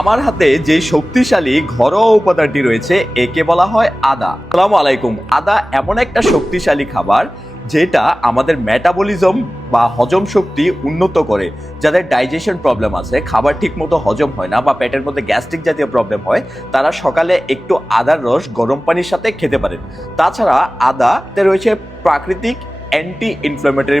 আমার হাতে যে শক্তিশালী ঘরোয়া উপাদানটি রয়েছে, একে বলা হয় আদা। আসসালামু আলাইকুম। আদা এমন একটা শক্তিশালী খাবার যেটা আমাদের মেটাবলিজম বা হজম শক্তি উন্নত করে, যাদের ডাইজেশন প্রবলেম আছে, খাবার ঠিক মতো হজম হয় না বা পেটের মধ্যে গ্যাস্ট্রিক জাতীয় প্রবলেম হয়, তারা সকালে একটু আদার রস গরম পানির সাথে খেতে পারেন। তাছাড়া আদাতে রয়েছে প্রাকৃতিক অ্যান্টি ইনফ্লামেটরি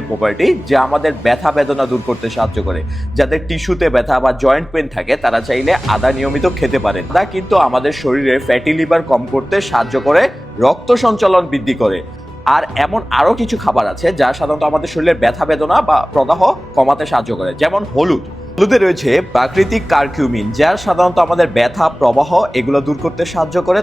প্রপার্টি যা আমাদের ব্যথা বেদনা দূর করতে সাহায্য করে। যাদের টিস্যুতে ব্যথা বা জয়েন্ট পেন থাকে, তারা চাইলে আদা নিয়মিত খেতে পারেন। আদা কিন্তু আমাদের শরীরে ফ্যাটি লিভার কম করতে সাহায্য করে, রক্ত সঞ্চালন বৃদ্ধি করে। আর এমন আরও কিছু খাবার আছে, যা সাধারণত আমাদের শরীরের ব্যথা বেদনা বা প্রদাহ কমাতে সাহায্য করে, যেমন হলুদ। হলুদে রয়েছে প্রাকৃতিক কার্কিউমিন, যা সাধারণত আমাদের ব্যথা, প্রবাহ এগুলো দূর করতে সাহায্য করে,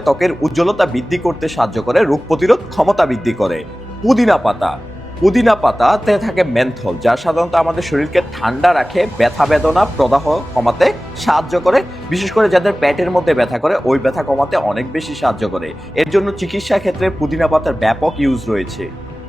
ত্বকের উজ্জ্বলতা বৃদ্ধি করতে সাহায্য করে, রোগ প্রতিরোধ ক্ষমতা বৃদ্ধি করে। পুদিনা পাতা। পুদিনা পাতাতে থাকে মেন্থল, যা সাধারণত আমাদের শরীরকে ঠান্ডা রাখে, ব্যথা বেদনা প্রদাহ কমাতে সাহায্য করে। বিশেষ করে যাদের পেটের মধ্যে ব্যথা করে, ওই ব্যথা কমাতে অনেক বেশি সাহায্য করে। এর জন্য চিকিৎসা ক্ষেত্রে পুদিনা পাতার ব্যাপক ইউজ রয়েছে।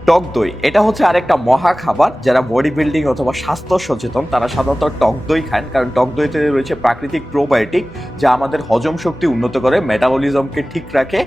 টক দই, এটা হচ্ছে আরেকটা মহা খাবার, যারা বডি বিল্ডিং অথবা স্বাস্থ্য সচেতন, তারা সাধারণত টক দই খান, কারণ টক দইতে রয়েছে প্রাকৃতিক প্রোবায়োটিক যা আমাদের হজম শক্তি উন্নত করে মেটাবলিজমকে ঠিক রাখে,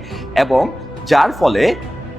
এবং যার ফলে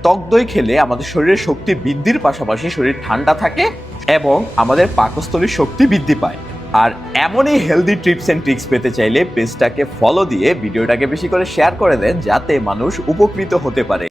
টক দই খেলে আমাদের শরীরের শক্তি বৃদ্ধির পাশাপাশি শরীর ঠান্ডা থাকে এবং আমাদের পাকস্থলীর শক্তি বৃদ্ধি পায়। আর এমনই হেলদি ট্রিপস অ্যান্ড ট্রিক্স পেতে চাইলে পেজটাকে ফলো দিয়ে ভিডিওটাকে বেশি করে শেয়ার করে দেন যাতে মানুষ উপকৃত হতে পারে।